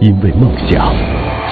因为梦想，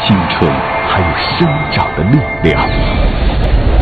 青春还有生长的力量。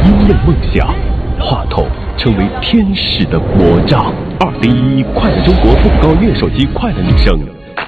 因为梦想，话筒成为天使的魔杖。二零一一快乐中国步步高音乐手机快乐女声，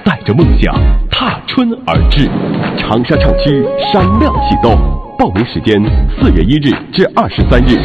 带着梦想踏春而至，长沙唱区闪亮启动。报名时间四月一日至二十三日，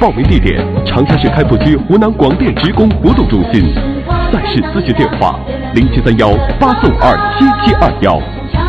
报名地点长沙市开福区湖南广电职工活动中心。赛事咨询电话零七三幺八四五二七七二幺。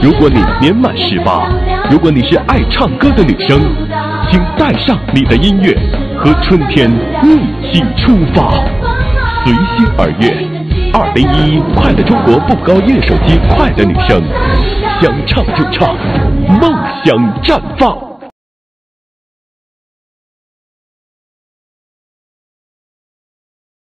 如果你年满十八，如果你是爱唱歌的女生，请带上你的音乐，和春天一起出发，随心而悦。二零一一快乐中国步步高音乐手机快乐女声，想唱就唱，梦想绽放。